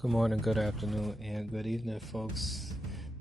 Good morning, good afternoon, and good evening, folks.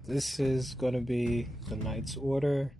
This is going to be the night's order.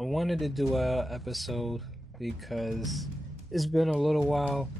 I wanted to do a episode because it's been a little while,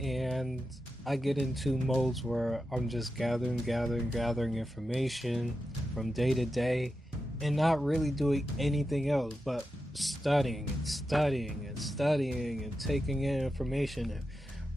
and I get into modes where I'm just gathering, gathering, gathering information from day to day, and not really doing anything else but studying and studying and studying and taking in information and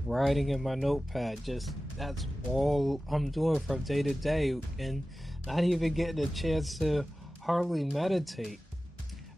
writing in my notepad. Just that's all I'm doing from day to day, and not even getting a chance to hardly meditate.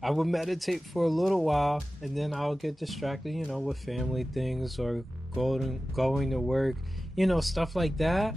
I would meditate for a little while, and then I'll get distracted, you know, with family things or going going to work, you know, stuff like that.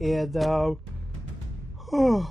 And uh,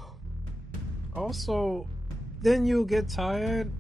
also, then you'll get tired,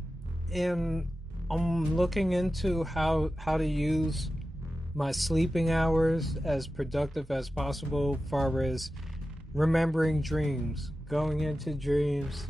and I'm looking into how how to use my sleeping hours as productive as possible far as remembering dreams going into dreams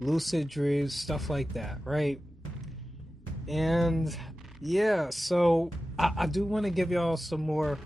lucid dreams stuff like that right? And yeah so i, I do want to give y'all some more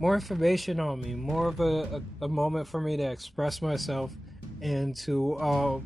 more information on me more of a, a, a moment for me to express myself and to uh,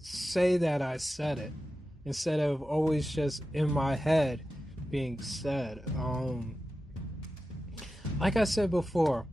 say that i said it instead of always just in my head being said, um, like I said before,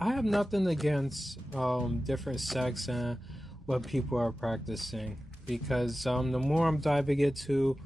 I have nothing against um, different sects and what people are practicing because um, the more I'm diving into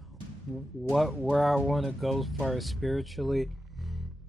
what where I want to go far spiritually,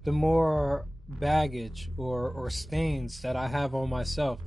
the more baggage or or stains that I have on myself,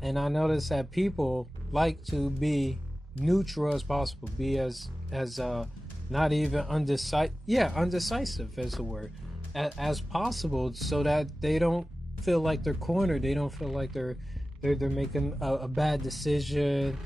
and I notice that people like to be neutral as possible, be as as uh, not even undecisive. Yeah, undecisive is the word, as, as possible, so that they don't feel like they're cornered. They don't feel like they're they're they're making a, a bad decision.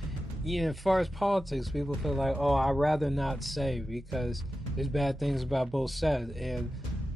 Yeah, as far as politics, people feel like, oh, I'd rather not say because there's bad things about both sides, and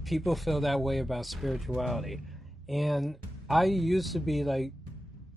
people feel that way about spirituality. And I used to be like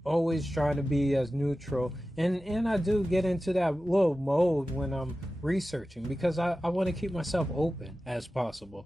always trying to be as neutral. And and i do get into that little mode when i'm researching because i, I want to keep myself open as possible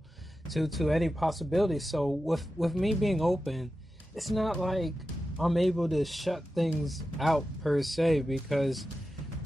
to to any possibility so with with me being open it's not like i'm able to shut things out per se because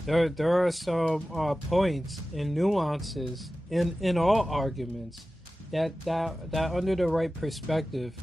there there are some uh, points and nuances in in all arguments that that that under the right perspective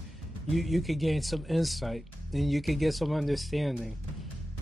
you you could gain some insight and you can get some understanding.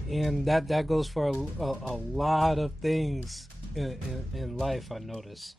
And that that goes for a, a, a lot of things in, in, in, life i notice.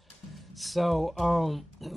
So um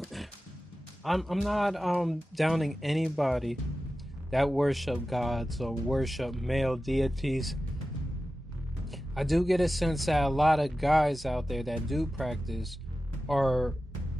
i'm i'm not um downing anybody that worship gods or worship male deities. I do get a sense that a lot of guys out there that do practice are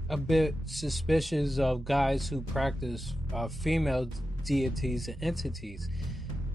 a bit suspicious of guys who practice uh, female deities and entities.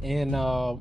And uh,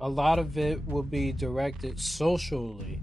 a lot of it will be directed socially.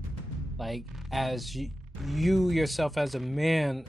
Like, as you, you yourself, as a man,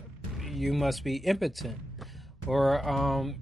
you must be impotent. Or um,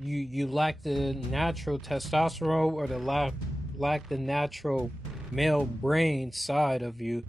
you, you lack the natural testosterone or the lack, lack the natural male brain side of you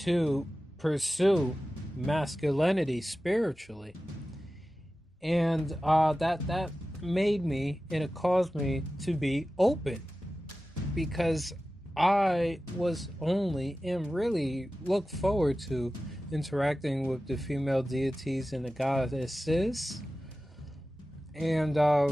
to pursue masculinity spiritually and uh, that that made me and it caused me to be open because I was only and really look forward to interacting with the female deities and the goddesses. And uh,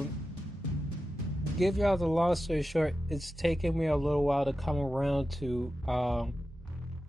give y'all the long story short, it's taken me a little while to come around to uh,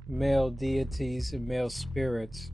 male deities and male spirits.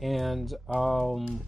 And um,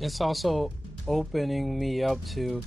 it's also opening me up to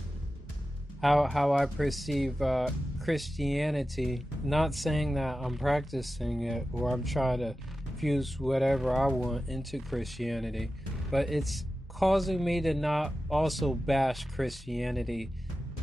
how how I perceive uh, Christianity. Not saying that I'm practicing it or I'm trying to fuse whatever I want into Christianity, but it's causing me to not also bash Christianity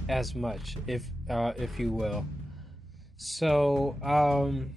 as much, if uh, if you will. So um,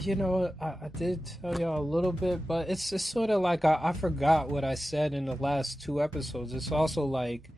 you know, I, I, did tell y'all a little bit, but it's, it's sort of like I, I, forgot what I said in the last two episodes. It's also like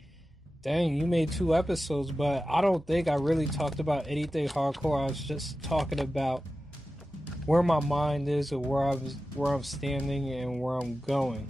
dang, you made two episodes, but I don't think I really talked about anything hardcore. I was just talking about where my mind is or where I'm where I'm standing and where I'm going.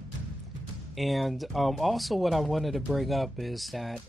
And um, also, what I wanted to bring up is that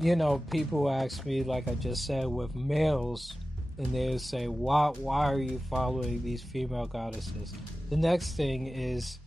you know people ask me, like I just said, with males, and they say, "Why why are you following these female goddesses?" The next thing is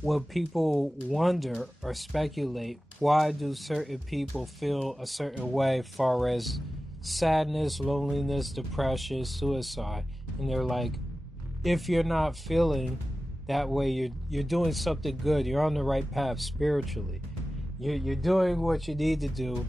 when people wonder or speculate why do certain people feel a certain way far as sadness loneliness depression suicide? And they're like if you're not feeling that way you're you're doing something good. You're on the right path spiritually. You're, you're doing what you need to do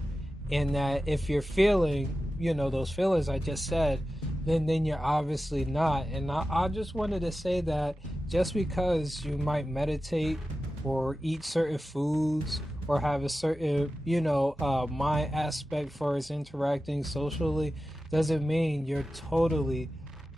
and that if you're feeling you know those feelings i just said then then you're obviously not. And I, I just wanted to say that just because you might meditate or eat certain foods or have a certain you know uh, aspect for us interacting socially doesn't mean you're totally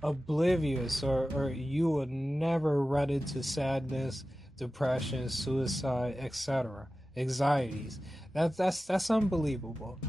oblivious or, or you will never run into sadness depression suicide etc anxieties that's that's that's unbelievable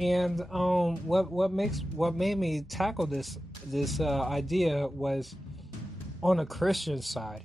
and um, what what makes what made me tackle this this uh, idea was on a Christian side.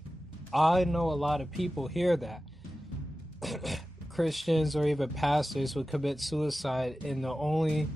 I know a lot of people hear that Christians or even pastors would commit suicide, and the only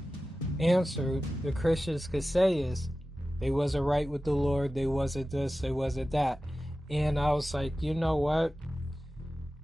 answer the Christians could say is they wasn't right with the Lord, they wasn't this, they wasn't that. And I was like, you know what?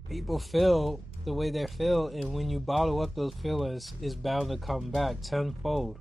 People feel the way they feel, and when you bottle up those feelings, it's bound to come back tenfold.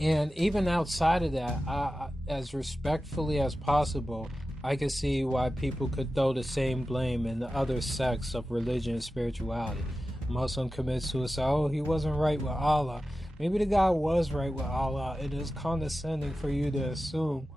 And even outside of that, I, as respectfully as possible, I can see why people could throw the same blame in the other sects of religion and spirituality. Muslim commits suicide. Oh, he wasn't right with Allah. Maybe the guy was right with Allah. It is condescending for you to assume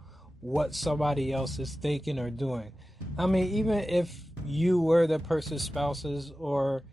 what somebody else is thinking or doing. I mean, even if you were the person's spouses or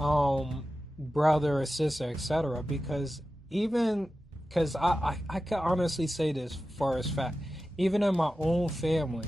um, brother or sister, etc. Because even because I, I I can honestly say this far as fact, even in my own family,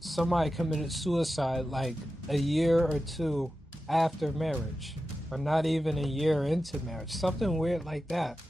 somebody committed suicide like a year or two after marriage, or not even a year into marriage, something weird like that,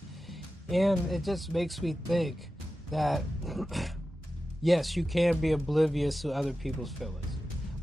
and it just makes me think that. yes, you can be oblivious to other people's feelings.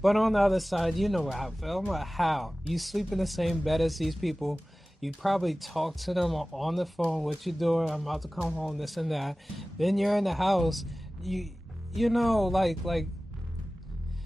But on the other side, you know how I feel. Like, how? You sleep in the same bed as these people. You probably talk to them on the phone. What you doing? I'm about to come home. This and that. Then you're in the house. You, you know, like like.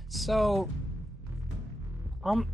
So. I'm,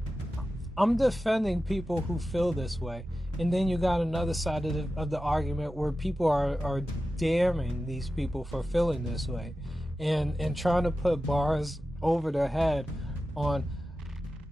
I'm defending people who feel this way, and then you got another side of the, of the argument where people are are damning these people for feeling this way, and and trying to put bars over their head on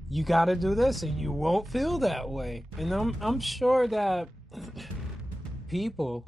you got to do this and you won't feel that way. And I'm I'm sure that people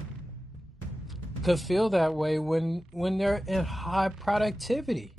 could feel that way when when they're in high productivity.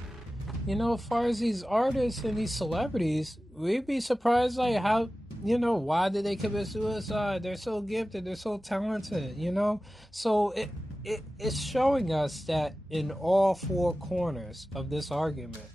You know, as far as these artists and these celebrities, we'd be surprised like how you know why did they commit suicide? They're so gifted, they're so talented. You know, so it, it it's showing us that in all four corners of this argument,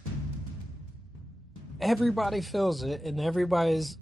everybody feels it and everybody's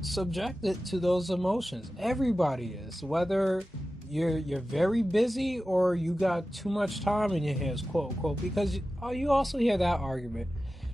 subjected to those emotions. Everybody is, whether you're you're very busy or you got too much time in your hands, quote unquote. Because oh, you also hear that argument.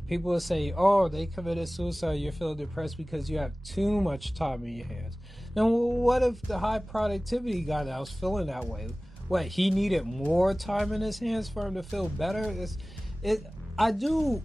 People will say, "Oh, they committed suicide. You're feeling depressed because you have too much time in your hands." Now, what if the high productivity guy that was feeling that way? What he needed more time in his hands for him to feel better? It's, it. I do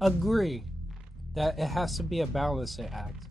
agree that it has to be a balancing act.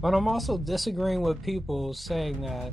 But I'm also disagreeing with people saying that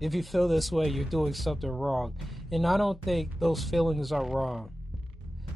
if you feel this way, you're doing something wrong. And I don't think those feelings are wrong.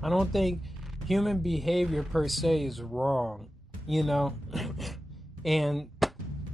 I don't think human behavior per se is wrong, you know? and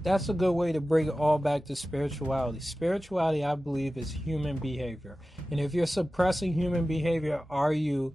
that's a good way to bring it all back to spirituality. Spirituality, I believe, is human behavior. And if you're suppressing human behavior, are you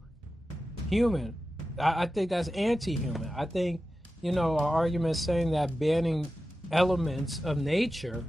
human? I, I think that's anti-human. I think you know our argument saying that banning elements of nature,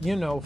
you know,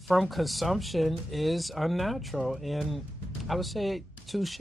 from consumption is unnatural, and I would say touche.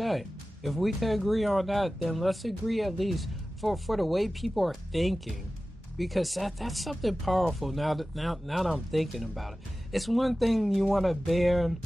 If we can agree on that, then let's agree at least for for the way people are thinking because that that's something powerful. Now that now now that I'm thinking about it, it's one thing you want to ban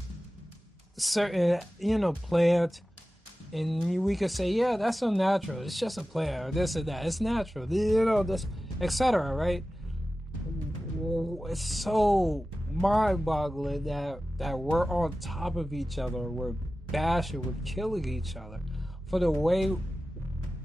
certain you know plant, and we could say yeah that's unnatural. It's just a plant or this or that. It's natural. You know this etc. Right? It's so mind-boggling that that we're on top of each other. We're bashing. We're killing each other for the way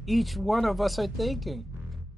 each one of us are thinking.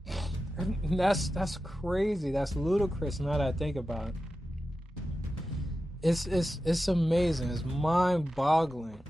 that's that's crazy. That's ludicrous now that I think about it. It's it's it's amazing. It's mind boggling.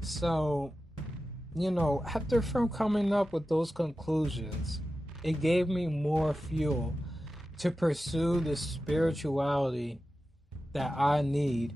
So, you know, after from coming up with those conclusions, it gave me more fuel to pursue the spirituality that I need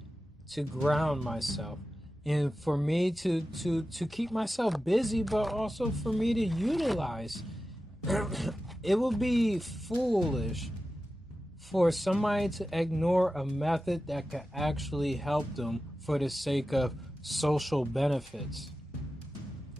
to ground myself and for me to to to keep myself busy but also for me to utilize it would be foolish for somebody to ignore a method that could actually help them for the sake of social benefits.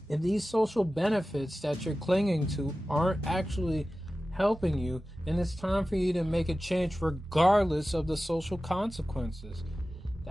If these social benefits that you're clinging to aren't actually helping you, then it's time for you to make a change regardless of the social consequences.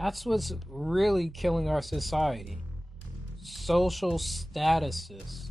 That's what's really killing our society. Social statuses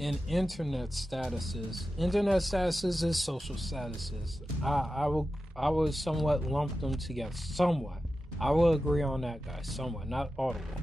and internet statuses. Internet statuses is social statuses. I, I will I would somewhat lump them together. Somewhat. I will agree on that guy. Somewhat, not all the way.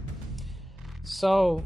So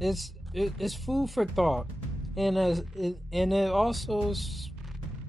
it's it, it's food for thought, and as it, and it also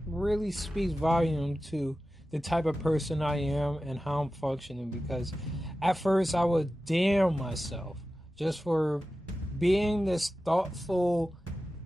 really speaks volume to the type of person I am and how I'm functioning. Because at first I would damn myself just for being this thoughtful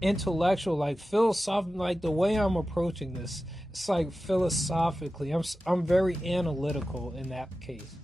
intellectual like philosophical like the way i'm approaching this it's like philosophically i'm i'm very analytical in that case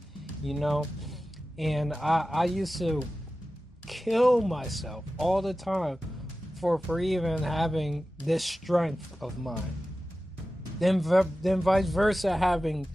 you know and i i used to kill myself all the time for for even having this strength of mine then then vice versa having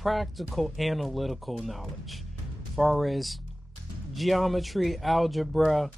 practical analytical knowledge far as geometry algebra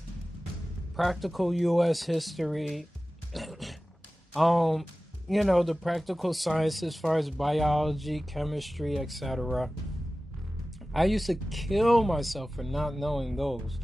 practical U.S. history, um, you know, the practical science as far as biology, chemistry, etc. I used to kill myself for not knowing those.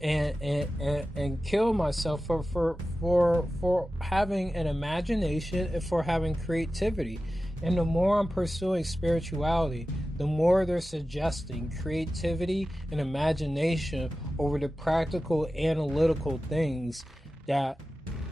And, and, and, kill myself for, for for for having an imagination and for having creativity. And the more I'm pursuing spirituality, the more they're suggesting creativity and imagination over the practical analytical things that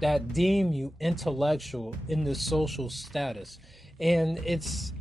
that deem you intellectual in the social status and it's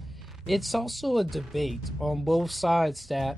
it's also a debate on both sides that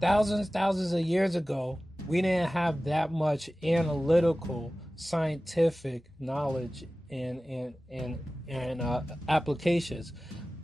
thousands thousands of years ago we didn't have that much analytical scientific knowledge and and and, and uh, applications.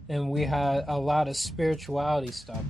And we had a lot of spirituality stuff.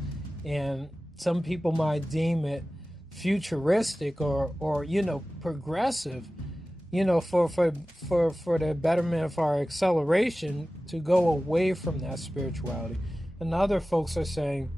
And some people might deem it futuristic or or you know progressive you know for for for for the betterment of our acceleration to go away from that spirituality. And other folks are saying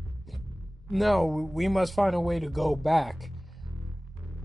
no we must find a way to go back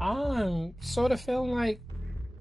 i'm sort of feeling like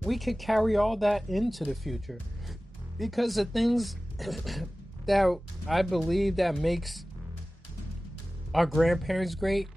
we could carry all that into the future. Because the things that I believe that makes our grandparents great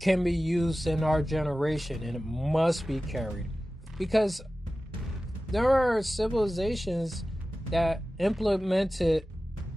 can be used in our generation and it must be carried. Because there are civilizations that implemented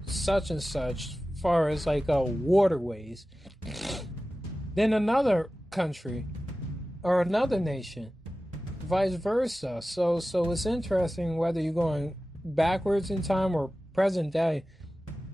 such and such far as like uh, waterways. Then another country or another nation vice versa so so it's interesting whether you're going backwards in time or present day,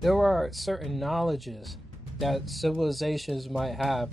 there are certain knowledges that civilizations might have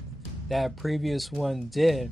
that previous one did.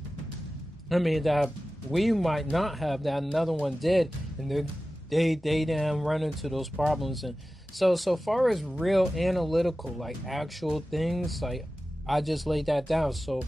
I mean that we might not have that another one did, and they they they damn run into those problems. And so so far as real analytical, like actual things, like I just laid that down. So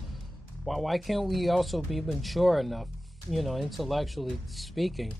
why why can't we also be mature enough, you know, intellectually speaking,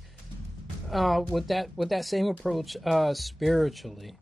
uh, with that with that same approach uh, spiritually.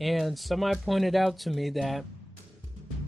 And somebody pointed out to me that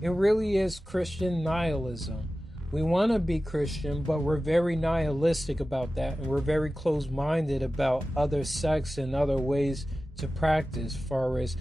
it really is Christian nihilism, we want to be Christian, but we're very nihilistic about that, and we're very close minded about other sects and other ways to practice, far as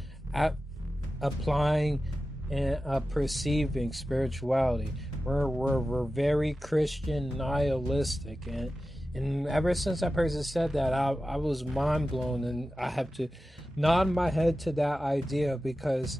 applying and uh, perceiving spirituality. We're, we're, we're very Christian nihilistic, and and ever since that person said that, I, I was mind blown, and I have to nod my head to that idea because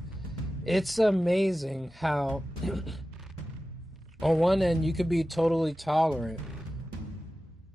it's amazing how, on one end, you could be totally tolerant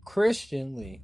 Christianly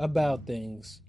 about things,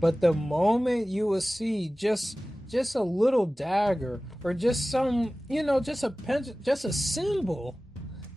but the moment you will see just just a little dagger or just some you know just a pen just a symbol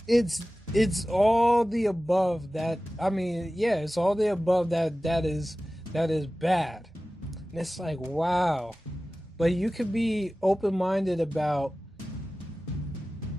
it's it's all the above that I mean, yeah, it's all the above that that is that is bad. And it's like, wow. But you could be open-minded about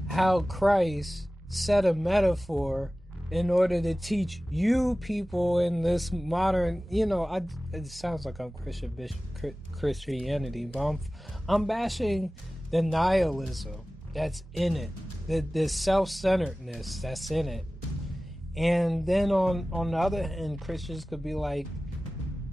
how Christ set a metaphor in order to teach you people in this modern, you know, I, it sounds like I'm Christian Christianity, but I'm, I'm bashing the nihilism that's in it. The, the self-centeredness that's in it. And then on on the other end christians could be like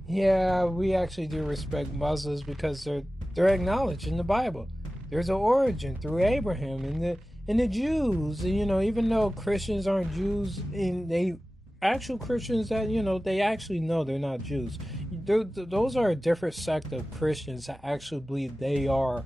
yeah we actually do respect muslims because they're they're acknowledged in the bible. There's an origin through abraham and the and the jews. You know even though christians aren't jews and they actual christians that you know they actually know they're not jews. They're, those are a different sect of christians that actually believe they are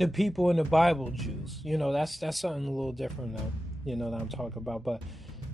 the people in the Bible Jews. You know, that's that's something a little different though. You know that I'm talking about, but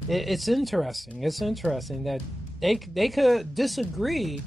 it, it's interesting. It's interesting that they they could disagree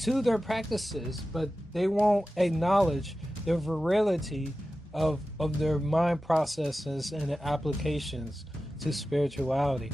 to their practices, but they won't acknowledge the virility of of their mind processes and applications to spirituality.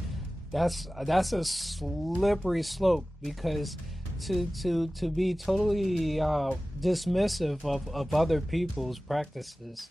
That's that's a slippery slope because to to to be totally uh, dismissive of, of other people's practices,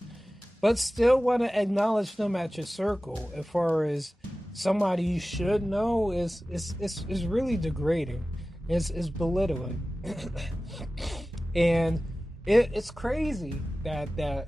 but still want to acknowledge them at your circle as far as somebody you should know is is is, is really degrading. It's, it's belittling, and it, it's crazy that that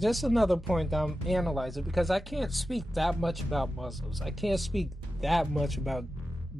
just another point I'm analyzing because I can't speak that much about Muslims. I can't speak that much about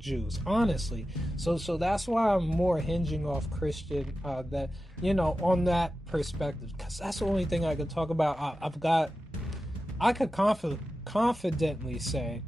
Jews, honestly. So so that's why I'm more hinging off Christian uh, that you know on that perspective because that's the only thing I can talk about. I, have got I could conf- confidently say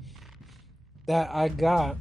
that I got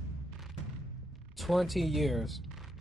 20 years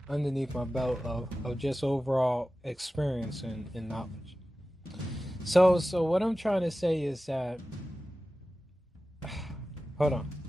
underneath my belt of, of just overall experience and, and knowledge. So so what I'm trying to say is that hold on.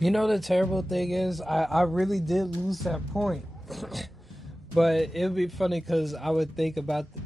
You know the terrible thing is, I, I really did lose that point. but it would be funny because I would think about the,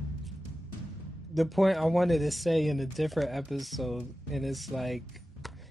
the point I wanted to say in a different episode, and it's like,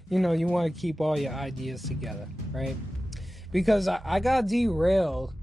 you know, you want to keep all your ideas together, right? Because I, I got derailed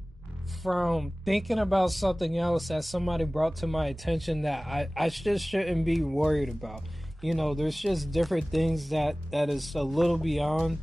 from thinking about something else that somebody brought to my attention that I, I just shouldn't be worried about. You know, there's just different things that that is a little beyond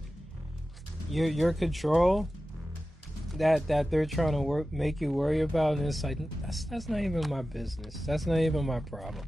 your your control that that they're trying to work make you worry about and it's like that's that's not even my business. That's not even my problem.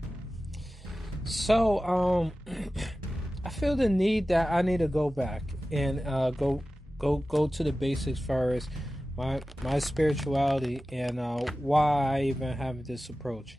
So um i feel the need that i need to go back and uh go go go to the basics far as my my spirituality and uh why i even have this approach.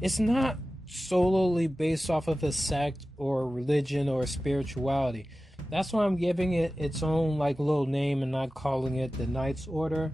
It's not solely based off of a sect or religion or spirituality that's why I'm giving it its own like little name and not calling it the Night's Order.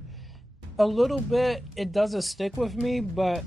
A little bit, it doesn't stick with me, but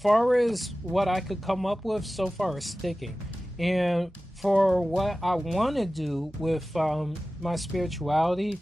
far as what I could come up with so far is sticking. And for what I want to do with um, my spirituality,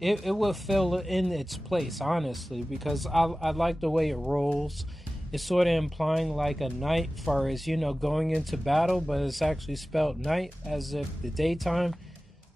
it, it will fill in its place, honestly, because I, I like the way it rolls it's sort of implying like a night far as you know going into battle but it's actually spelled night as if the daytime.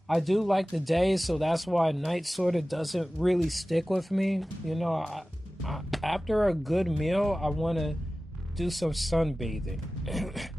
I do like the day so that's why night sort of doesn't really stick with me. You know I, I, after a good meal i want to do some sunbathing.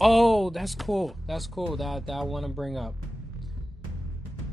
Oh that's cool. That's cool that, that i want to bring up.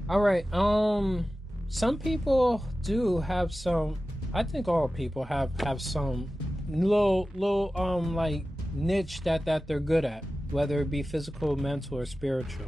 All right um some people do have some I think all people have have some little little um like niche that that they're good at. whether it be physical, mental, or spiritual.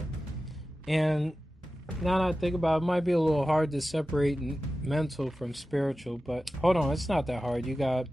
And now that I think about it, it might be a little hard to separate mental from spiritual, but hold on, it's not that hard. You got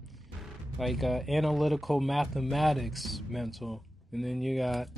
like uh, analytical mathematics mental, and then you got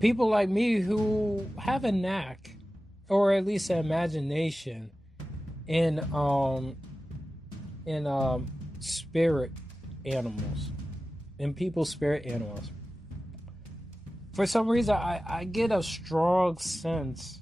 people like me who have a knack, or at least an imagination, in um in um spirit animals, in people's spirit animals. For some reason, I, I get a strong sense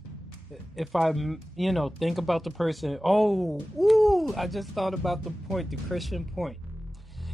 if I, you know, think about the person. Oh, ooh! I just thought about the point, the Christian point.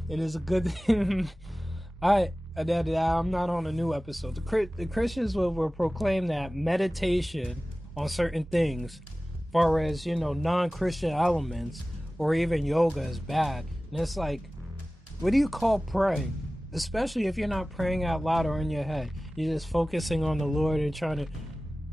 It is a good thing. I I'm not on a new episode. The, the Christians will, will proclaim that meditation on certain things, far as you know, non-Christian elements or even yoga is bad. And it's like, what do you call praying? Especially if you're not praying out loud or in your head. You're just focusing on the Lord and trying to.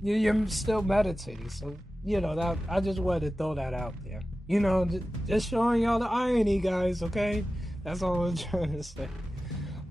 You're still meditating. So you know that I just wanted to throw that out there. You know, just showing y'all the irony, guys. Okay, that's all I'm trying to say.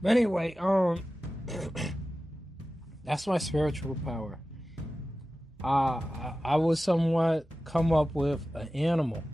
But anyway, um, that's my spiritual power. Uh, I, I would somewhat come up with an animal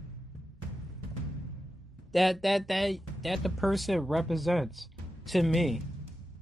that that that that the person represents to me.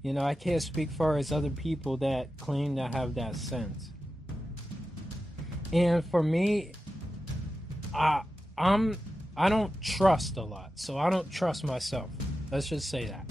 You know, I can't speak for as other people that claim to have that sense. And for me, I I'm I don't trust a lot, so I don't trust myself. Let's just say that.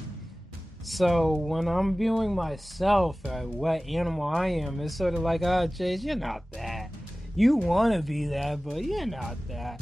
So when I'm viewing myself at what animal I am, it's sort of like, ah, oh, Chase, you're not that. You want to be that, but you're not that.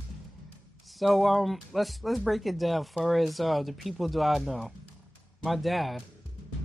So um, let's let's break it down. For as uh, the people do I know, my dad,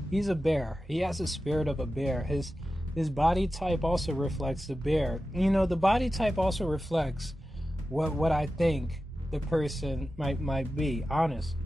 he's a bear. He has the spirit of a bear. His his body type also reflects the bear. You know, the body type also reflects what what I think the person might might be. Honest.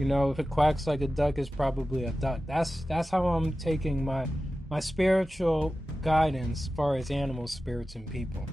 You know, if it quacks like a duck, it's probably a duck. That's that's how I'm taking my my spiritual guidance far as animals, spirits, and people.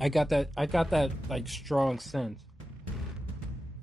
I got that I got that like strong sense.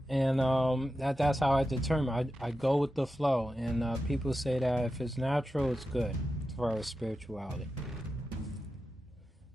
And um, that that's how I determine. I, I go with the flow, and uh, people say that if it's natural, it's good as far as spirituality.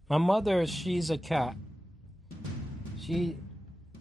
My mother, she's a cat. She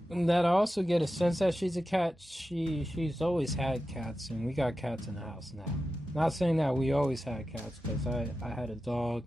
that I also get a sense that she's a cat. She she's always had cats, and we got cats in the house now. Not saying that we always had cats, because I I had a dog,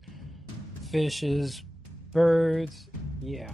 fishes, birds, yeah.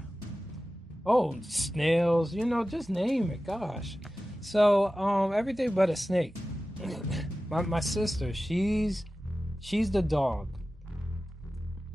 Oh, snails, you know, just name it. Gosh. So, um, everything but a snake. my my sister, she's she's the dog.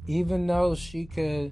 Even though she could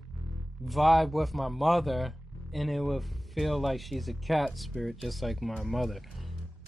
vibe with my mother and it would feel like she's a cat spirit just like my mother.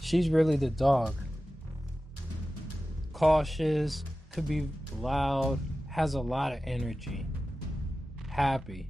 She's really the dog. Cautious, could be loud, has a lot of energy. Happy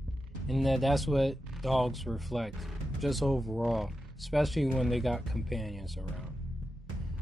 and that that's what dogs reflect just overall especially when they got companions around.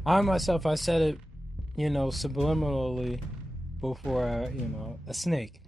I myself i said it you know subliminally before I, you know a snake.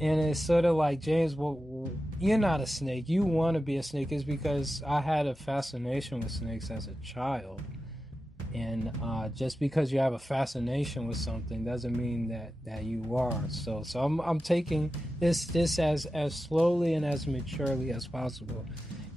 And it's sort of like james well you're not a snake. You want to be a snake. Is because i had a fascination with snakes as a child and uh, just because you have a fascination with something doesn't mean that that you are. So so i'm, I'm taking this this as as slowly and as maturely as possible.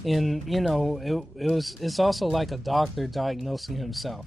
And you know it, it was it's also like a doctor diagnosing himself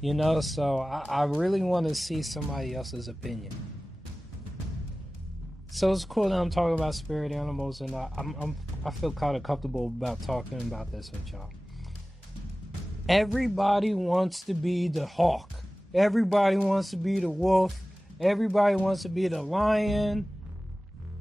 you know? So i, I really want to see somebody else's opinion. So it's cool that i'm talking about spirit animals and I, I'm, I'm i feel kind of comfortable about talking about this with y'all Everybody wants to be the hawk. Everybody wants to be the wolf. Everybody wants to be the lion.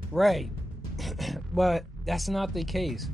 Right. but that's not the case.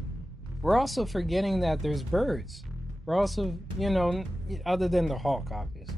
We're also forgetting that there's birds. We're also, you know, other than the hawk, obviously.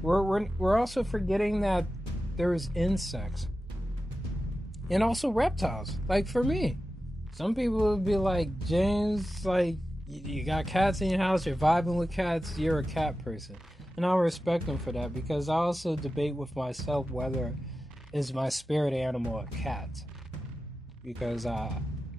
We're, we're, we're also forgetting that there's insects. And also reptiles. Like for me. Some people would be like, James, like, you got cats in your house, you're vibing with cats, you're a cat person. And I respect them for that because I also debate with myself whether is my spirit animal a cat. Because uh,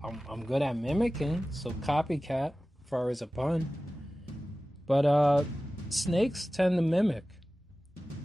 I'm, I'm good at mimicking, so copycat, far as a pun. But uh, snakes tend to mimic.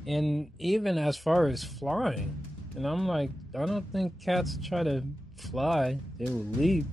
and even as far as flying. And I'm like, I don't think cats try to fly; they will leap.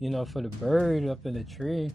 You know, for the bird up in the tree.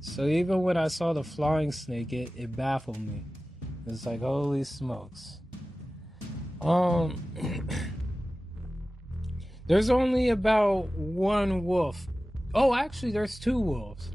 So even when I saw the flying snake, it, it baffled me. It's like, holy smokes. Um, there's only about one wolf. Oh, actually, there's two wolves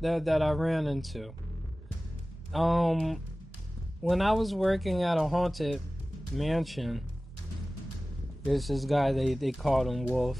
that that I ran into. Um, when I was working at a haunted mansion, there's this guy they they called him Wolf,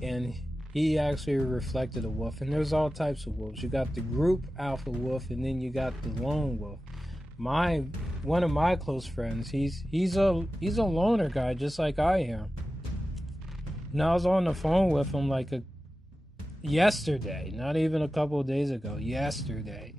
and he actually reflected a wolf. And there's all types of wolves. You got the group alpha wolf, and then you got the lone wolf. My one of my close friends, he's he's a he's a loner guy, just like I am. And I was on the phone with him like a yesterday, not even a couple of days ago. Yesterday,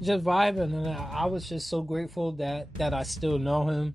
just vibing, and I was just so grateful that that I still know him,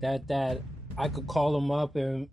that that I could call him up and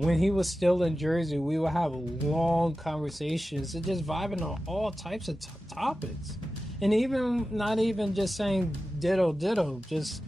when he was still in Jersey, we would have long conversations and just vibing on all types of t- topics. And even not even just saying ditto ditto, just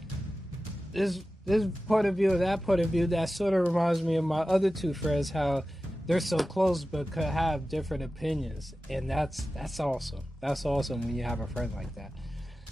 this this point of view, that point of view, that sort of reminds me of my other two friends, how they're so close but could have different opinions. And that's that's awesome. That's awesome when you have a friend like that.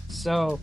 So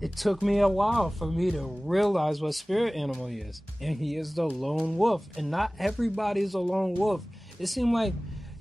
it took me a while for me to realize what spirit animal is. And he is the lone wolf. And not everybody's a lone wolf. It seemed like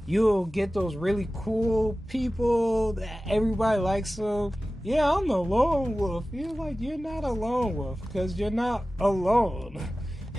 you'll get those really cool people that everybody likes them. Yeah, I'm the lone wolf. You're like, you're not a lone wolf because you're not alone.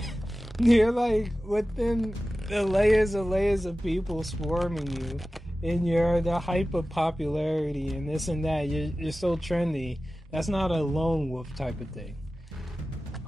you're like within the layers and layers of people swarming you. And you're the hyper popularity and this and that. You're, you're so trendy that's not a lone wolf type of thing.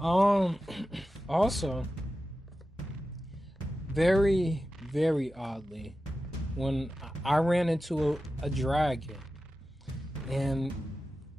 Um, also, very, very oddly, when I ran into a, a dragon, and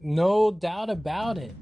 no doubt about it,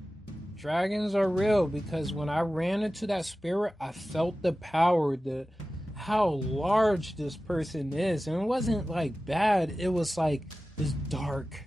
dragons are real because when I ran into that spirit, I felt the power, the how large this person is, and it wasn't like bad. It was like this dark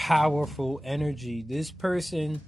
powerful energy. This person,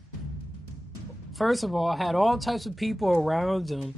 first of all, had all types of people around him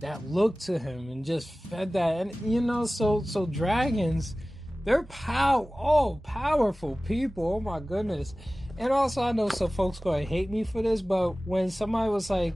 that looked to him and just fed that. And you know, so so dragons, they're pow oh powerful people. Oh my goodness. And also, I know some folks gonna hate me for this, but when somebody was like,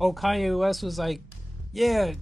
"Oh, Kanye West was like, yeah,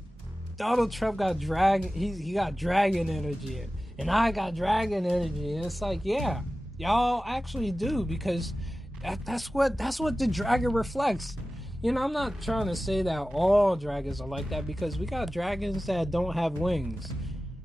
Donald Trump got dragon, he he got dragon energy, and I got dragon energy," and it's like, yeah, Y'all actually do because that, that's what that's what the dragon reflects. You know, I'm not trying to say that all dragons are like that because we got dragons that don't have wings.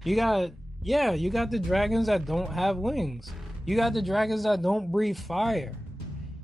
You got yeah, you got the dragons that don't have wings. You got the dragons that don't breathe fire.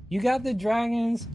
You got the dragons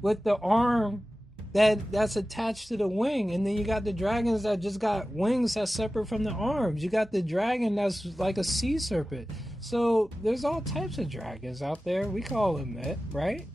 with the arm that that's attached to the wing and then you got the dragons that just got wings that's separate from the arms you got the dragon that's like a sea serpent so there's all types of dragons out there. We call them it, right?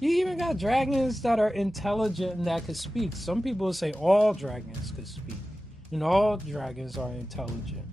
You even got dragons that are intelligent and that can speak. Some people say all dragons could speak, and all dragons are intelligent.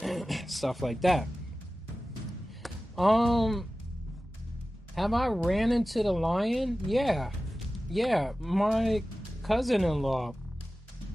Stuff like that. Um, have I ran into the lion? Yeah, yeah. My cousin-in-law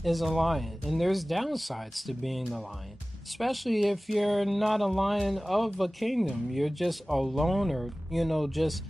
is a lion, and there's downsides to being a lion especially if you're not a lion of a kingdom you're just a loner you know just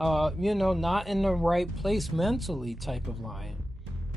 uh you know not in the right place mentally type of lion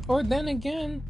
or then again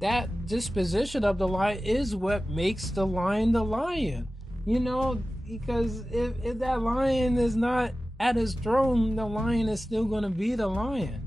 that disposition of the lion is what makes the lion the lion you know because if, if that lion is not at his throne the lion is still going to be the lion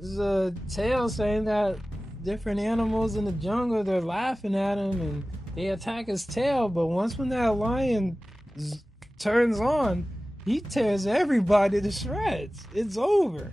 there's a tale saying that different animals in the jungle, they're laughing at him and they attack his tail. But once when that lion z- turns on, he tears everybody to shreds. It's over.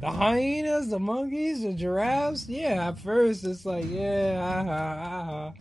The hyenas, the monkeys, the giraffes, yeah, at first it's like, yeah, ah, aha, aha.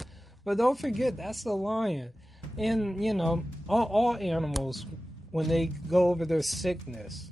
But don't forget, that's the lion. And, you know, all, all animals, when they go over their sickness,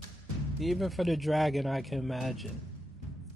even for the dragon, I can imagine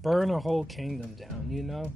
burn a whole kingdom down, you know?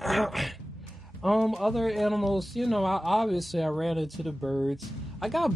um, other animals, you know, I, obviously I ran into the birds. I got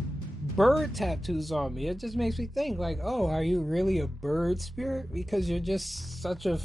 bird tattoos on me. It just makes me think like, oh, are you really a bird spirit? Because you're just such a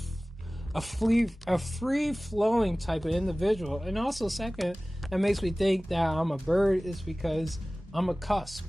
a free a free flowing type of individual. And also, second, it makes me think that I'm a bird is because I'm a cusp.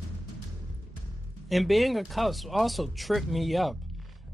And being a cusp also tripped me up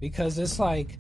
because it's like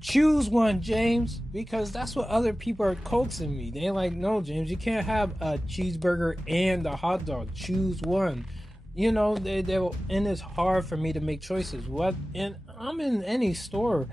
choose one, James, because that's what other people are coaxing me. They're like, no, James, you can't have a cheeseburger and a hot dog. Choose one. You know, they they and it's hard for me to make choices. What and I'm in any store,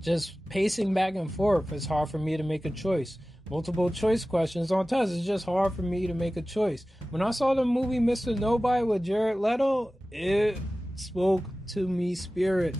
just pacing back and forth. It's hard for me to make a choice. Multiple choice questions on tests. It's just hard for me to make a choice. When I saw the movie Mr. Nobody with Jared Leto, it spoke to me spirit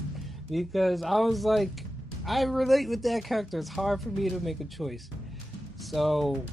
because I was like, I relate with that character. It's hard for me to make a choice. So,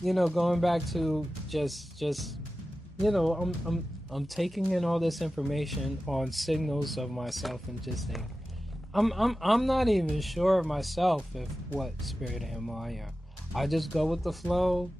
you know, going back to just just you know, I'm I'm I'm taking in all this information on signals of myself and just think I'm I'm I'm not even sure of myself if what spirit am I am. I just go with the flow.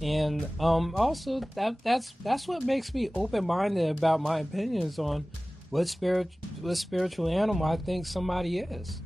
And um also that that's that's what makes me open minded about my opinions on what spirit what spiritual animal I think somebody is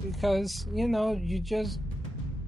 because you know you just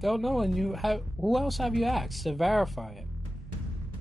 don't know, and you have who else have you asked to verify it?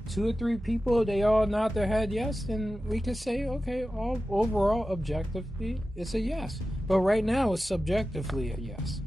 Two or three people, they all nod their head yes, and we can say okay, all overall objectively it's a yes, but right now it's subjectively a yes.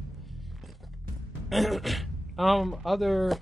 um, other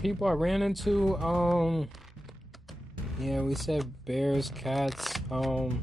people I ran into, um, yeah, we said bears, cats, um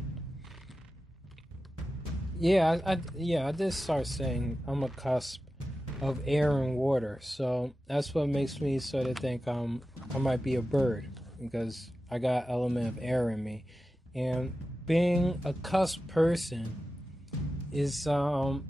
yeah, I, I, yeah, I did start saying I'm a cusp of air and water, so that's what makes me sort of think um I might be a bird because I got element of air in me, and being a cusp person is um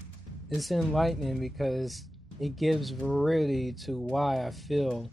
is enlightening because it gives variety to why I feel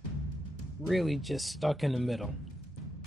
really just stuck in the middle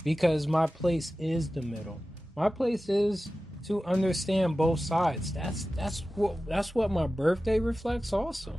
because my place is the middle. My place is to understand both sides. That's that's what that's what my birthday reflects also.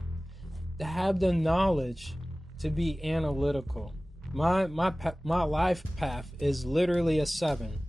To have the knowledge to be analytical. My my my life path is literally a 7.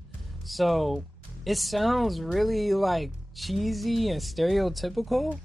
So it sounds really like cheesy and stereotypical,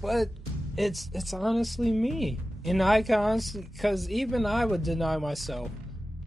but it's it's honestly me. And I can honestly cuz even I would deny myself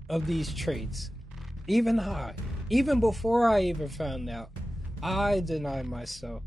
of these traits. Even I even before I even found out, I denied myself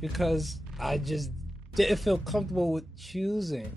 because I just didn't feel comfortable with choosing.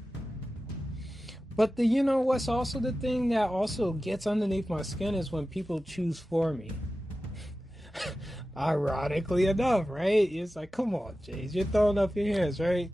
But the you know what's also the thing that also gets underneath my skin is when people choose for me. Ironically enough, right? It's like, come on, James, you're throwing up your hands, right?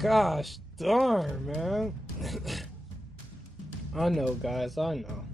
Gosh darn, man. I know, guys, I know.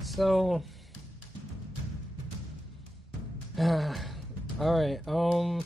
So all right. Um.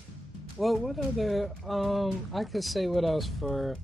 Well, what other? Um. I could say what else for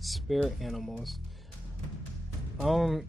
spirit animals. Um.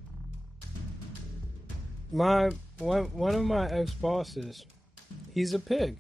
My one one of my ex bosses, he's a pig.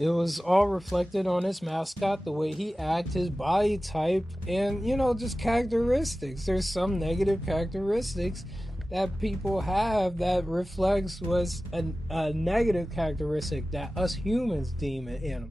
It was all reflected on his mascot, the way he acts, his body type, and you know, just characteristics. There's some negative characteristics that people have that reflects was a, a negative characteristic that us humans deem an animal.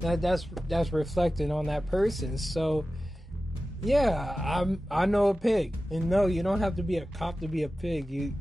That that's that's reflected on that person. So yeah, I'm I know a pig, and no, you don't have to be a cop to be a pig. You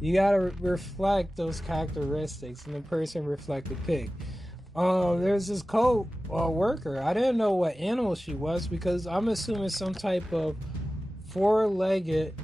you gotta re- reflect those characteristics, and the person reflect the pig. Um, there's this co uh, worker. I didn't know what animal she was because I'm assuming some type of four-legged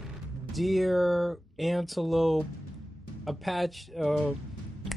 deer, antelope, Apache, uh,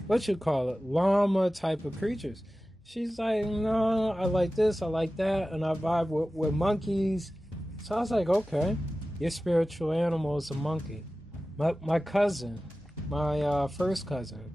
what you call it, llama type of creatures. She's like, no, I like this, I like that, and I vibe with, with monkeys. So I was like, okay, your spiritual animal is a monkey. My, my cousin, my uh, first cousin,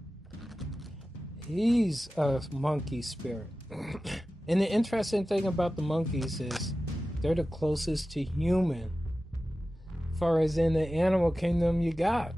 he's a monkey spirit. and the interesting thing about the monkeys is they're the closest to human far as in the animal kingdom you got.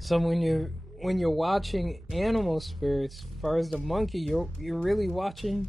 So when you're when you're watching animal spirits, far as the monkey, you're you're really watching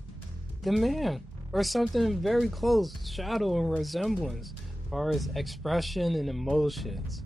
the man or something very close, shadow and resemblance, far as expression and emotions.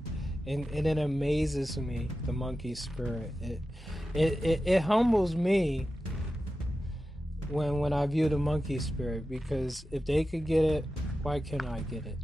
and, and it amazes me the monkey spirit. It, it it it humbles me when when I view the monkey spirit because if they could get it, why can't I get it?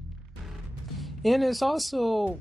And it's also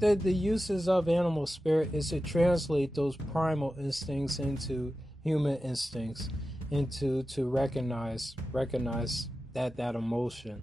the the uses of animal spirit is to translate those primal instincts into human instincts, into to recognize recognize that that emotion.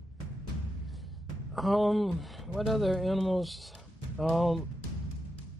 Um, what other animals? Um,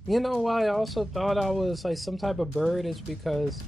you know why I also thought I was like some type of bird is because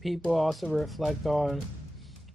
people also reflect on,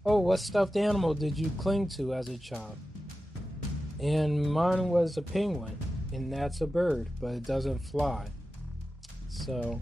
oh, what stuffed animal did you cling to as a child? And mine was a penguin, and that's a bird, but it doesn't fly. So,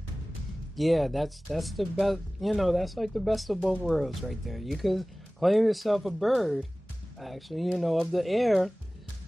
yeah, that's that's the best. You know, that's like the best of both worlds right there. You could claim yourself a bird, actually, you know, of the air,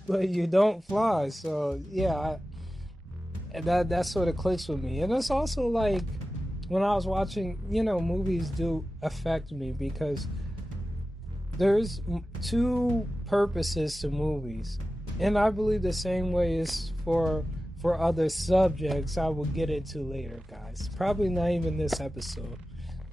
but you don't fly. So, yeah, I, that that sort of clicks with me. And it's also like when I was watching, you know, movies do affect me because there's two purposes to movies. And I believe the same way is for for other subjects I will get into later, guys. Probably not even this episode,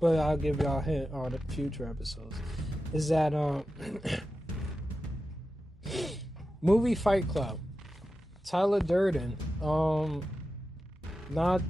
but I'll give y'all a hint on future episodes. Is that um movie Fight Club Tyler Durden. Um, not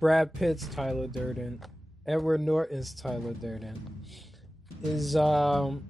Brad Pitt's Tyler Durden. Edward Norton's Tyler Durden. Is um,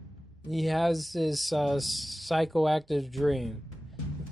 he has this uh, psychoactive dream.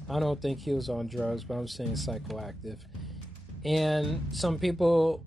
I don't think he was on drugs, but I'm saying psychoactive. And some people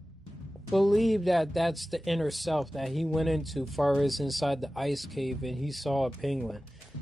believe that that's the inner self that he went into far as inside the ice cave and he saw a penguin.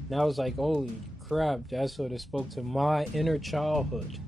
And I was like, holy crap, that sort of spoke to my inner childhood.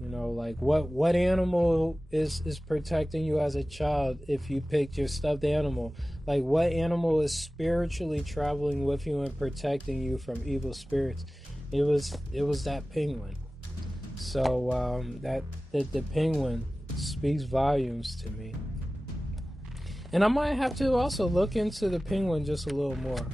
You know, like what what animal is is protecting you as a child if you picked your stuffed animal? Like what animal is spiritually traveling with you and protecting you from evil spirits? It was it was that penguin. So um, that that the penguin speaks volumes to me. And I might have to also look into the penguin just a little more.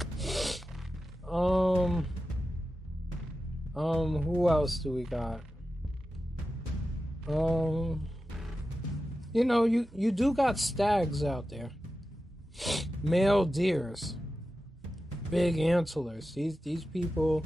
Um um, who else do we got? Um, you know, you you do got stags out there, male deers, big antlers. These these people,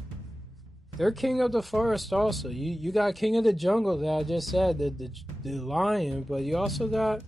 they're king of the forest. Also, you you got king of the jungle that I just said, the the, the lion, but you also got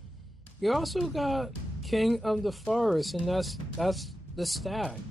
you also got king of the forest, and that's that's the stag.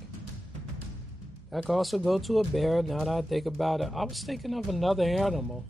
I could also go to a bear. Now that I think about it, I was thinking of another animal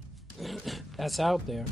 that's out there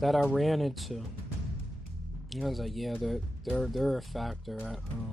that I ran into. And I was like, yeah, they're they're they're a factor. Um,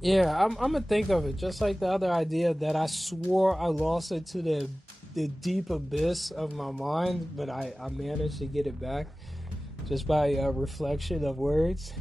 yeah, I'm I'm gonna think of it just like the other idea that I swore I lost it to the the deep abyss of my mind, but I I managed to get it back just by a reflection of words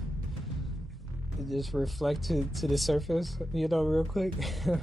just reflect to, to the surface, you know, real quick.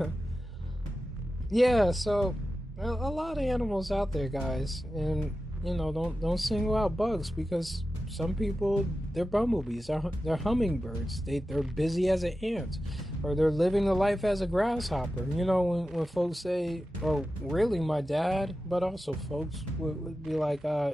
yeah, so a, a, lot of animals out there, guys, and you know, don't don't single out bugs because some people they're bumblebees, they're they're hummingbirds, they they're busy as an ant, or they're living the life as a grasshopper. You know, when when folks say, or really my dad, but also folks would, would be like, uh,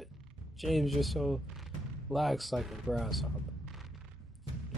James, you're so lax like a grasshopper.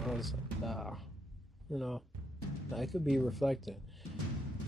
Like, nah, you know, that could be reflected.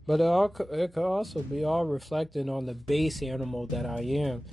but it, all, it could also be all reflecting on the base animal that I am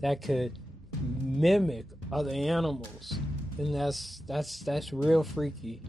that could mimic other animals. And that's that's that's real freaky.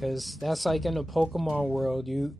Cause that's like in the Pokemon world, you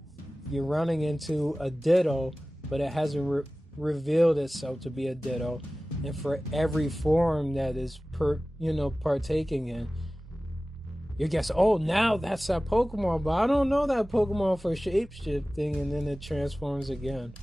you're running into a Ditto, but it hasn't re- revealed itself to be a Ditto. And for every form that is per you know partaking in, you guess, oh, now that's that Pokemon, but I don't know that Pokemon for shapeshifting, and then it transforms again.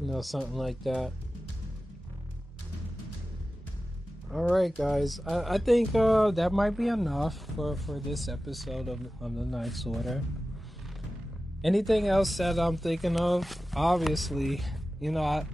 You know, something like that. All right, guys. I, I think uh, that might be enough for, for this episode of, of the Night's Order. Anything else that I'm thinking of? Obviously, you know, I,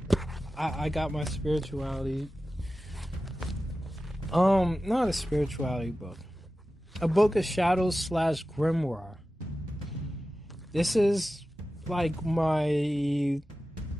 I, I got my spirituality. Um, not a spirituality book a book of shadows slash grimoire. This is like my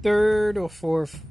third or fourth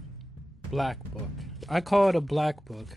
black book. I call it a black book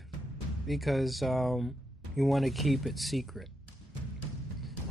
because um, you want to keep it secret.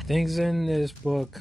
Things in this book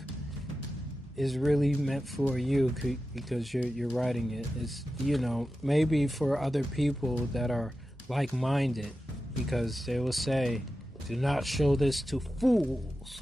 is really meant for you because you're you're writing it. It's you know maybe for other people that are like-minded because they will say, "Do not show this to fools,"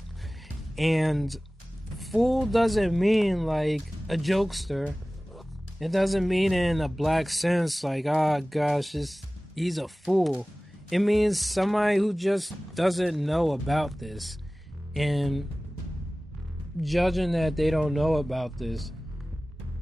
and fool doesn't mean like a jokester. It doesn't mean in a black sense like, "Ah, oh, gosh, this, he's a fool." It means somebody who just doesn't know about this and judging that they don't know about this,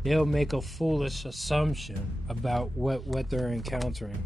they'll make a foolish assumption about what what they're encountering.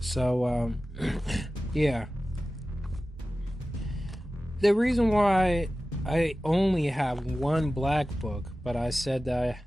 So, um, yeah. The reason why I only have one black book, but I said that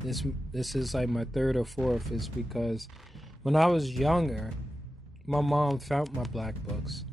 this this is like my third or fourth, is because when I was younger, my mom found my black books,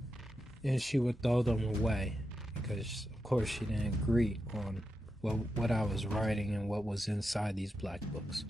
and she would throw them away because of course, she didn't agree on what, what I was writing and what was inside these black books.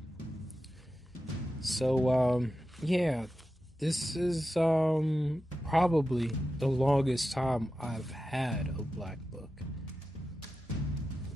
So, um, yeah, this is um, probably the longest time I've had a black book.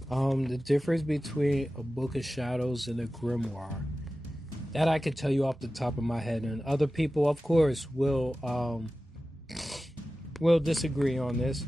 Um, the difference between a book of shadows and a grimoire that I could tell you off the top of my head, and other people, of course, will um, will disagree on this.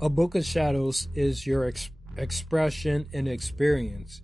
A book of shadows is your ex- expression and experience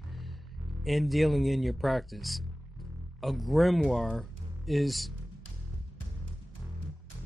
in dealing in your practice. A grimoire is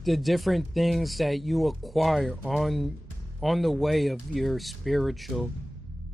the different things that you acquire on on the way of your spiritual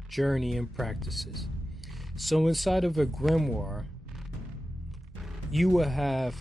journey and practices. So inside of a grimoire, you will have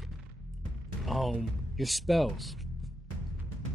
um, your spells.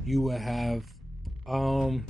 You will have um,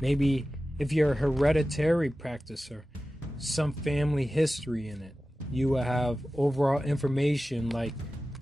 maybe if you're a hereditary practicer, some family history in it. You will have overall information like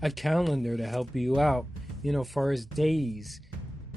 a calendar to help you out, you know, far as days,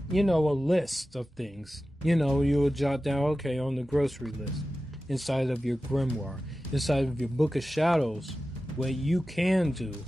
you know, a list of things. You know, you will jot down, okay, on the grocery list inside of your grimoire, inside of your book of shadows, what you can do.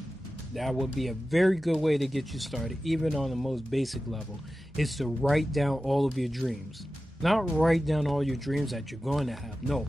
That would be a very good way to get you started, even on the most basic level is to write down all of your dreams. Not write down all your dreams that you're going to have. No,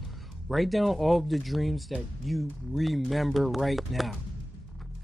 write down all of the dreams that you remember right now.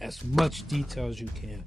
As much detail as you can.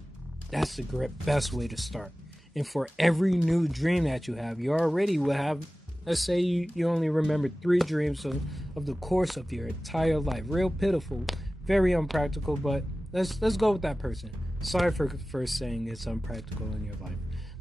That's the best way to start. And for every new dream that you have, you already will have, let's say you, you only remember three dreams of, of the course of your entire life. Real pitiful, very unpractical, but let's let's go with that person. Sorry for for saying it's unpractical in your life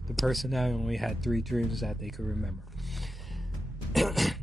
the person that only had three dreams that they could remember.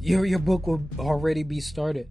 your your book will already be started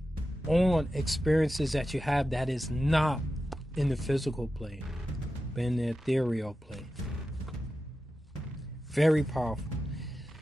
on experiences that you have that is not in the physical plane, but in the ethereal plane. Very powerful.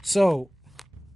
So,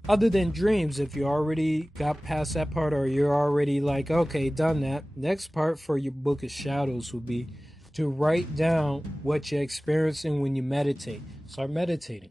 other than dreams, if you already got past that part or you're already like, okay, done that, next part for your book of shadows will be to write down what you're experiencing when you meditate. Start meditating.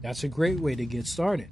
That's a great way to get started.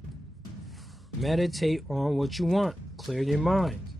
Meditate on what you want, clear your mind.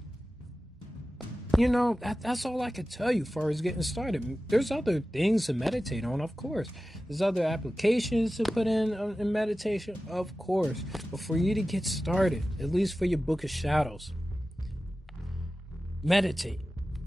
You know, that, that's all I could tell you far as getting started. There's other things to meditate on, of course. There's other applications to put in uh, in meditation, of course. But for you to get started, at least for your book of shadows, meditate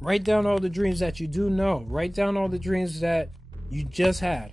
Write down all the dreams that you do know. Write down all the dreams that you just had.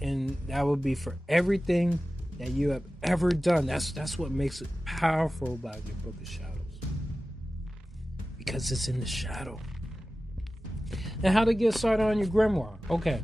And that would be for everything that you have ever done. That's that's what makes it powerful about your book of shadows. Because it's in the shadow. Now, how to get started on your grimoire. Okay.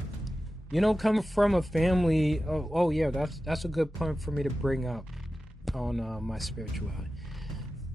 You don't come from a family. Oh, oh yeah, that's that's a good point for me to bring up on uh, my spirituality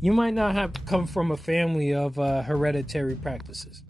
you might not have come from a family of uh, hereditary practices.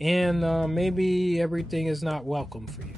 And uh, maybe everything is not welcome for you.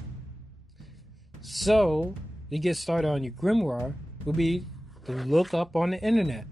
So, to get started on your grimoire would be to look up on the internet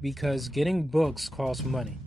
because getting books costs money.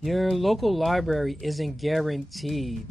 Your local library isn't guaranteed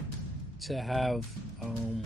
to have. Um,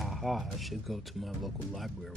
aha, I should go to my local library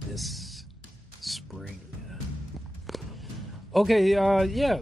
this spring. Okay, uh, yeah.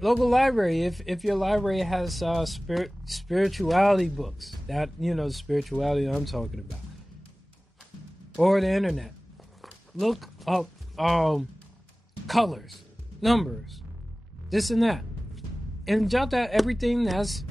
Local library. If if your library has uh, spirit spirituality books, that you know spirituality I'm talking about, or the internet, look up um colors, numbers, this and that, and jot out everything that's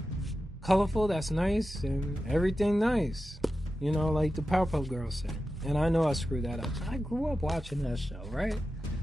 colorful, that's nice, and everything nice. You know, like the Powerpuff Girls said. And I know I screwed that up. I grew up watching that show, right?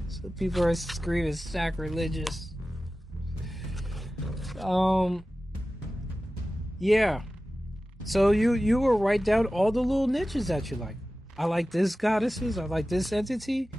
So people are screaming sacrilegious. Um Yeah. So you you will write down all the little niches that you like. I like this goddesses, I like this entity.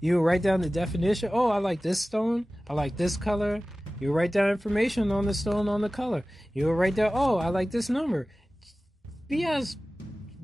You write down the definition. Oh, I like this stone. I like this color. You write down information on the stone on the color. You write down, oh, I like this number. Be as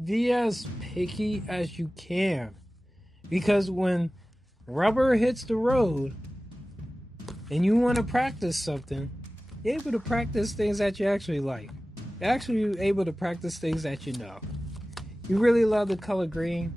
be as picky as you can. Because when rubber hits the road and you want to practice something, you're able to practice things that you actually like. You're actually able to practice things that you know. You really love the color green.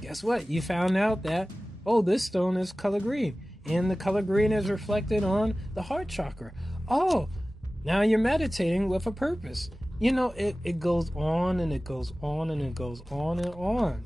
Guess what? You found out that, oh, this stone is color green. And the color green is reflected on the heart chakra. Oh, now you're meditating with a purpose. You know, it, it goes on and it goes on and it goes on and on.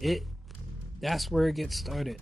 It that's where it gets started.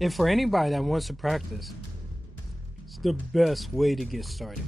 And for anybody that wants to practice, it's the best way to get started.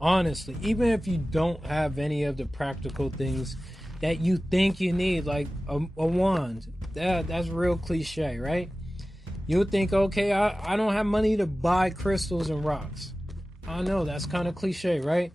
Honestly, even if you don't have any of the practical things that you think you need, like a, a wand, that that's real cliche, right? You'll think, okay, I, I don't have money to buy crystals and rocks. I know that's kind of cliche, right?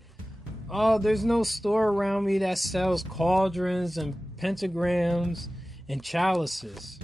Oh, there's no store around me that sells cauldrons and pentagrams and chalices.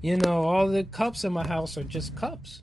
You know, all the cups in my house are just cups.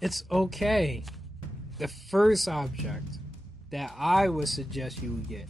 It's okay. The first object that I would suggest you would get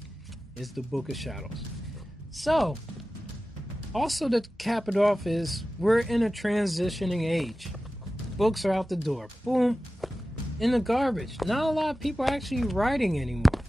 is the Book of Shadows. So, also to cap it off is we're in a transitioning age. Books are out the door. Boom. In the garbage. Not a lot of people are actually writing anymore.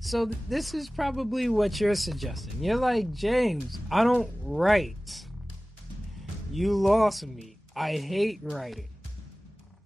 So th- this is probably what you're suggesting. You're like, James, I don't write. You lost me. I hate writing.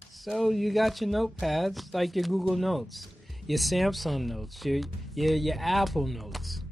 So you got your notepads, like your Google Notes, your Samsung Notes, your your, your Apple Notes.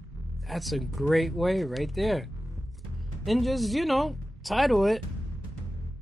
That's a great way right there. And just, you know, title it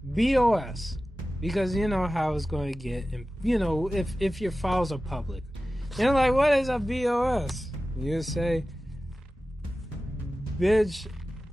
BOS. Because you know how it's going to get. And, you know, if, if your files are public you're like, what is a BOS? You say, bitch,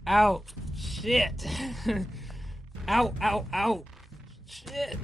out, shit, out, out, out, shit.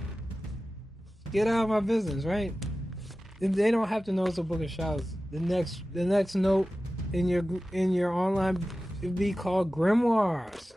Get out of my business, right? They don't have to know it's a book of shouts. The next, the next note in your in your online be called grimoires.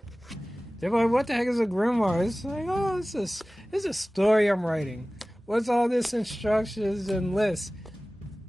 They're like, what the heck is a grimoire? It's like, oh, it's a, it's a story I'm writing. What's all this instructions and lists?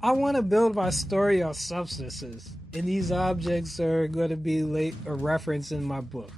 I want to build my story on substances, and these objects are going to be late a reference in my book.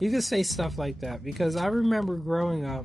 You can say stuff like that because I remember growing up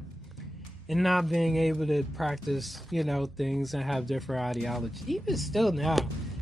and not being able to practice, you know, things and have different ideologies. Even still now,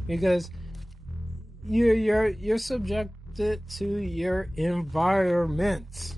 because you're you're you're subjected to your environment.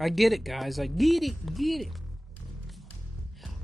I get it, guys. I get it, get it.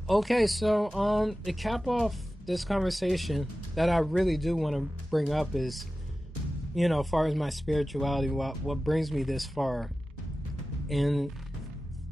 Okay, so um, to cap off this conversation that I really do want to bring up is, you know, as far as my spirituality, what what brings me this far, and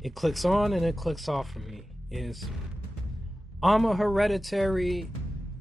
it clicks on and it clicks off for me is I'm a hereditary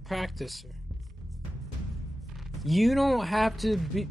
practicer. You don't have to be,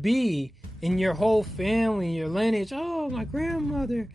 be in your whole family, your lineage. Oh, my grandmother,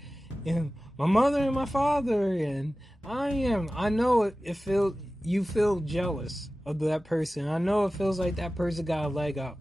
and my mother and my father, and I am. I know it. It feels you feel jealous of that person. I know it feels like that person got a leg up.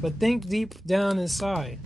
But think deep down inside.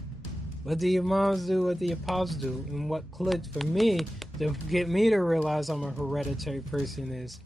What do your moms do? What do your pops do? And what clicked for me to get me to realize I'm a hereditary person is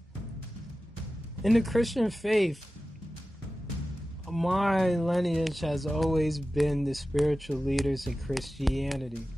in the Christian faith, my lineage has always been the spiritual leaders in Christianity.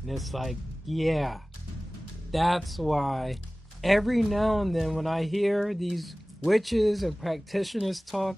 And it's like, yeah, that's why every now and then when I hear these witches and practitioners talk,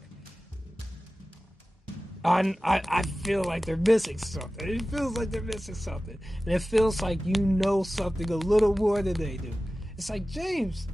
I, I, feel like they're missing something. It feels like they're missing something. And it feels like you know something a little more than they do. It's like, James,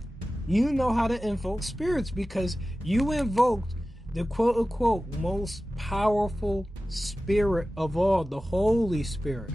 you know how to invoke spirits because you invoked the quote unquote most powerful spirit of all, the Holy Spirit,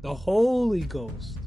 the Holy Ghost.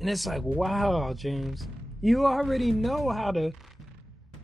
And it's like, wow, James, you already know how to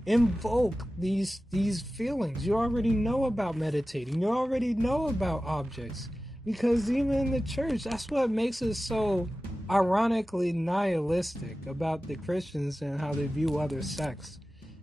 invoke these these feelings. You already know about meditating. You already know about objects. Because even in the church, that's what makes it so ironically nihilistic about the Christians and how they view other sects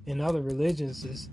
and other religions is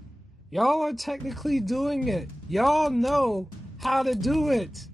y'all are technically doing it. Y'all know how to do it.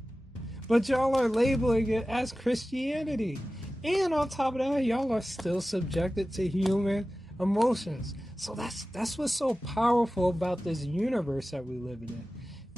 But y'all are labeling it as Christianity. And on top of that, y'all are still subjected to human emotions. So that's that's what's so powerful about this universe that we live in.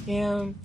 And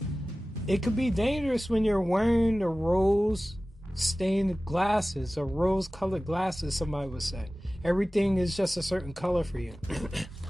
it could be dangerous when you're wearing the rose stained glasses or rose colored glasses, somebody would say. Everything is just a certain color for you.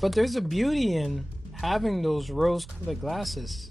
but there's a beauty in having those rose colored glasses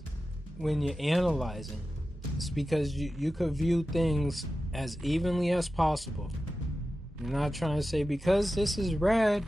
when you're analyzing. It's because you, you could view things as evenly as possible. You're not trying to say because this is red,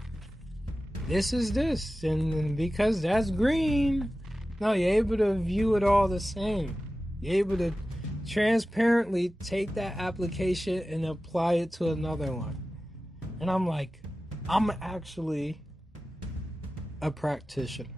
this is this, and because that's green. No, you're able to view it all the same. You're able to transparently take that application and apply it to another one. And I'm like, I'm actually a practitioner.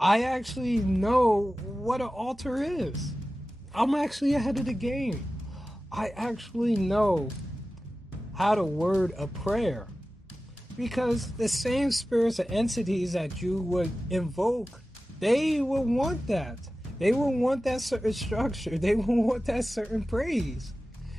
I actually know what an altar is. I'm actually ahead of the game. I actually know how to word a prayer. Because the same spirits and entities that you would invoke, they will want that. They will want that certain structure. They will want that certain praise.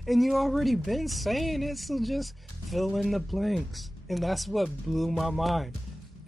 And you already been saying it, so just fill in the blanks. And that's what blew my mind.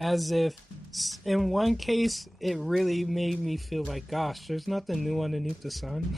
As if in one case it really made me feel like gosh, there's nothing new underneath the sun.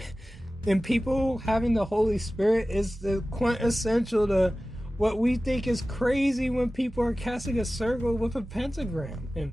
and people having the Holy Spirit is the quintessential to what we think is crazy when people are casting a circle with a pentagram and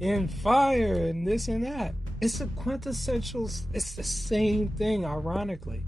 and fire and this and that. It's a quintessential it's the same thing ironically.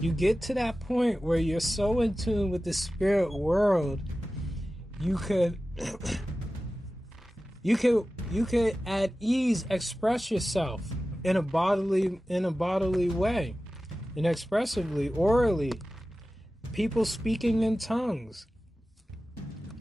You get to that point where you're so in tune with the spirit world, you could you could you could at ease express yourself in a bodily in a bodily way inexpressively, orally, people speaking in tongues.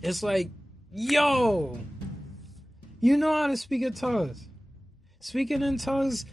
It's like, yo, you know how to speak in tongues. Speaking in tongues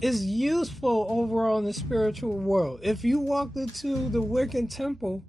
is useful overall in the spiritual world. If you walked into the Wiccan temple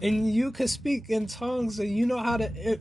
and you can speak in tongues and you know how to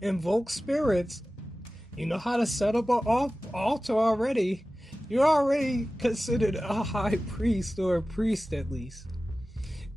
invoke spirits, you know how to set up an altar already you're already considered a high priest or a priest at least.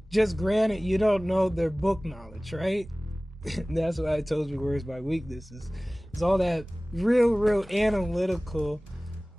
Just granted, you don't know their book knowledge, right? That's why I told you where's my weaknesses. It's all that real, real analytical.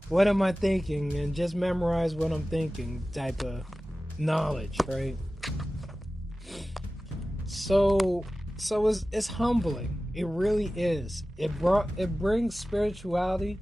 What am I thinking? And just memorize what I'm thinking type of knowledge, right? So, so it's, it's humbling. It really is. It brought it brings spirituality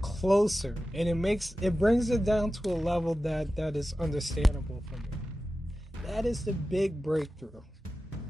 closer and it makes it brings it down to a level that that is understandable for me that is the big breakthrough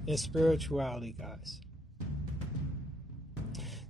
in spirituality guys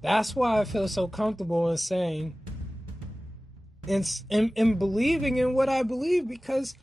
that's why i feel so comfortable in saying and in, in believing in what i believe because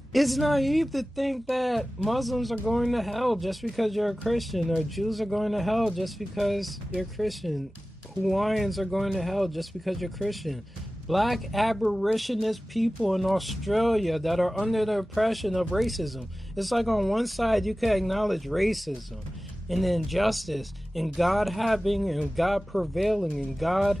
it's naive to think that Muslims are going to hell just because you're a Christian, or Jews are going to hell just because you're Christian. Hawaiians are going to hell just because you're Christian. Black aboriginist people in Australia that are under the oppression of racism. It's like on one side you can acknowledge racism and injustice and God having and God prevailing and God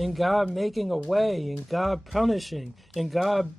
and God making a way and God punishing and God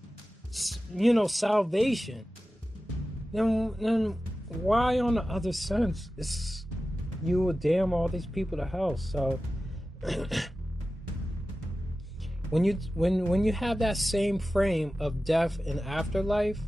you know salvation. Then then why on the other sense it's you would damn all these people to hell. So when you when when you have that same frame of death and afterlife,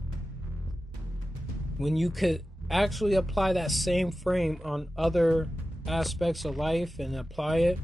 when you could actually apply that same frame on other aspects of life and apply it,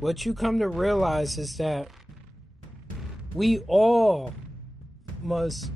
what you come to realize is that we all must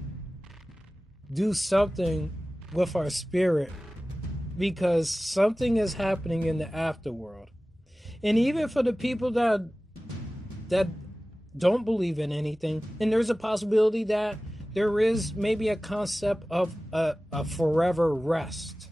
do something with our spirit because something is happening in the afterworld. And even for the people that that don't believe in anything, and there's a possibility that there is maybe a concept of a, a forever rest,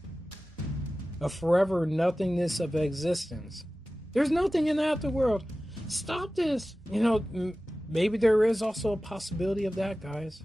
a forever nothingness of existence. There's nothing in the afterworld. Stop this. You know, maybe there is also a possibility of that, guys.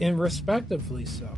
And respectively so.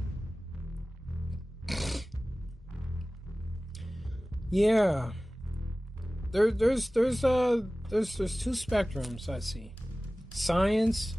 Yeah. There, there's there's uh there's there's two spectrums I see. Science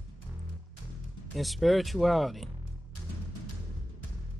and spirituality.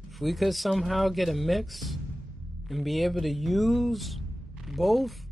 If we could somehow get a mix and be able to use both,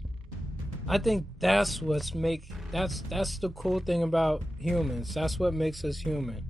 I think that's what's make that's that's the cool thing about humans. That's what makes us human.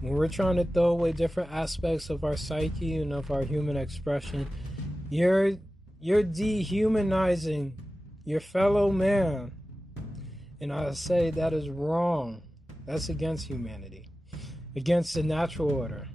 When we're trying to throw away different aspects of our psyche and of our human expression, you're you're dehumanizing your fellow man. And I say that is wrong. That's against humanity, against the natural order.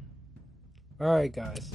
All right, guys.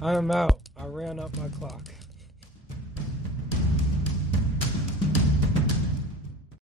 I am out. I ran up my clock.